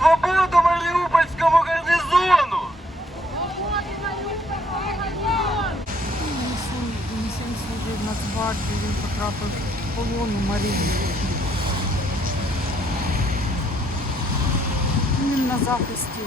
Свободу Маріупольському гарнізону! Нацгвардії, він потрапив в полон Маріуполі. Він на захисті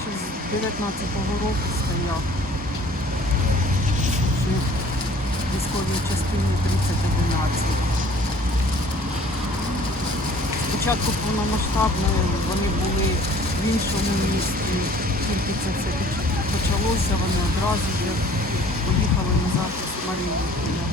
ще з 19-го року стояв. В військовій частині 3011. Спочатку повномасштабної вони були в іншому місті, тільки це все почалося, вони одразу поїхали на захист Маріуполя.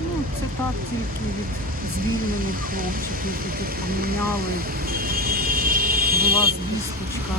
Ну, це так тільки від звільнених хлопчиків, яких поміняли. Була звісточка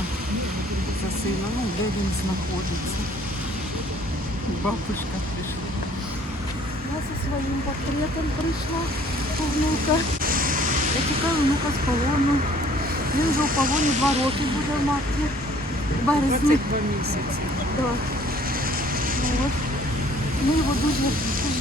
за сина, ну де він знаходиться. Бабушка прийшла. Я зі своїм портретом прийшла внука. Я чекаю внука з полону. Він вже у полоні два роки буде в марті. В березні. місяці. Да. Вот. Мы его дуже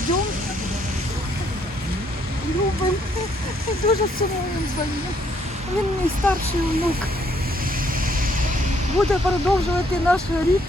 ждем. Любим. І дуже сумуємо за ним. Він мій старший внук. Буде продовжувати наш рід,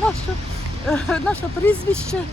наше, е, наше прізвище.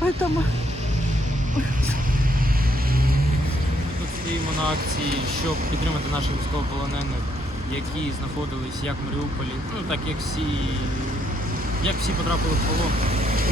Поэтому Тут стоїмо на акції, щоб підтримати наших військовополонених, які знаходились як в Маріуполі, ну так як всі, як всі потрапили в полон.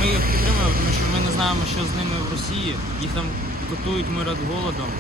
Ми їх підтримуємо, тому що ми не знаємо, що з ними в Росії. Їх там готують мирот голодом.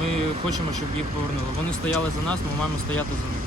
Ми хочемо, щоб їх повернули. Вони стояли за нас, ми маємо стояти за них.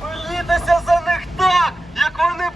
Борітеся за них так, як вони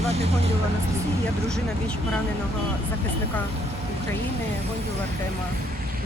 звати Гонділ Анастасія, я дружина пораненого захисника України Гонділа Артема,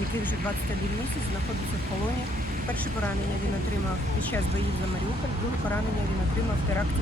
який вже 21 місяць знаходиться в полоні. Перше поранення він отримав під час боїв за Маріуполь, друге поранення він отримав в теракті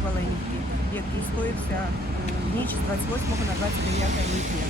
в який скоївся ніч з 28 на 29 липня.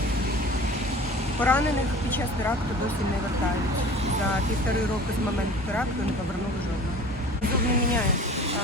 Поранених під час теракту досі не вертають. За півтори роки з моменту теракту не повернули жодного. Зов не міняє. Е,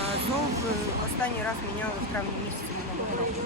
останній раз міняли в травні місяці минулого року.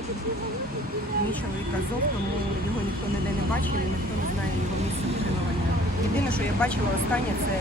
Мій чоловік Азов, тому його ніхто ніде не бачив і ніхто не знає його місце утримування. Єдине, що я бачила останнє, це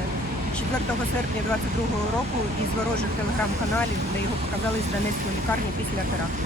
4 серпня 22-го року із ворожих телеграм-каналів, де його показали з Донецької лікарні після теракту.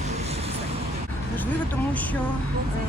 Важливо, тому що е,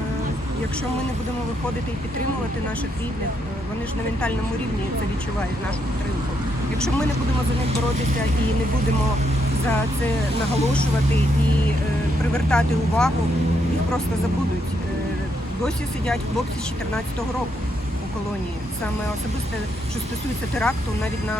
якщо ми не будемо виходити і підтримувати наших рідних, е, вони ж на ментальному рівні це відчувають нашу підтримку. Якщо ми не будемо за них боротися і не будемо за це наголошувати і е, привертати увагу, їх просто забудуть. Е, досі сидять хлопці з 14-го року у колонії. Саме особисте, що стосується теракту, навіть на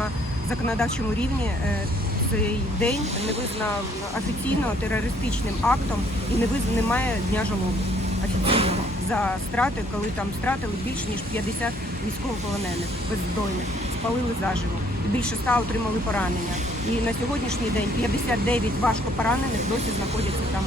законодавчому рівні. е, цей день не визнав офіційно терористичним актом і не визнав, немає дня жалоби офіційного за страти, коли там стратили більше ніж 50 військовополонених безздойних, спалили заживо. Більше 100 отримали поранення. І на сьогоднішній день 59 важко поранених досі знаходяться там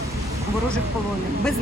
у ворожих полонах без,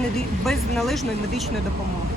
без належної медичної допомоги.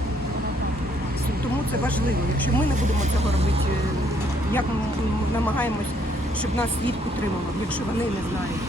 Тому це важливо. Якщо ми не будемо цього робити, е, як ми намагаємось, щоб нас світ підтримував, якщо вони не знають.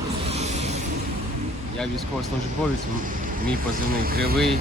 Я військовослужбовець, мій позивний кривий,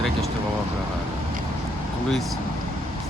третя штурмова бригада. Колись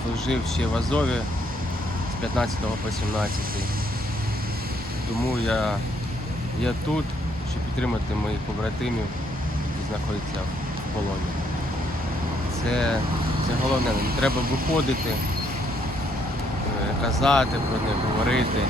служив ще в Азові з 15 по 17. Тому я, я тут, щоб підтримати моїх побратимів, які знаходяться в полоні. Це, це головне, не треба виходити, е, казати про них, говорити,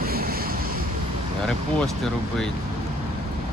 репости робити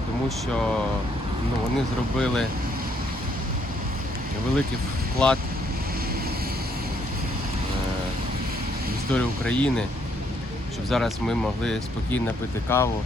тому що ну, вони зробили великий вклад е, в історію України, щоб зараз ми могли спокійно пити каву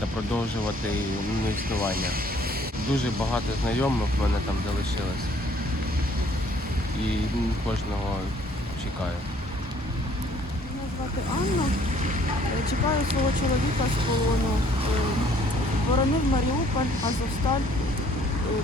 та продовжувати ну, існування. Дуже багато знайомих в мене там залишилось. І кожного чекаю. Мене звати Анна. Е, Чекаю свого чоловіка з полону. Е, Боронив Маріуполь, Азовсталь.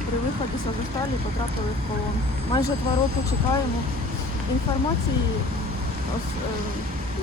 При виході з Азовсталі потрапили в полон. Майже два роки чекаємо. Інформації ос- е,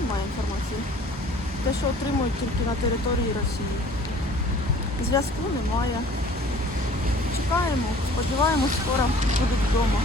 немає інформації. те, що отримують тільки на території Росії. Зв'язку немає. Чекаємо, сподіваємось, скоро будуть вдома.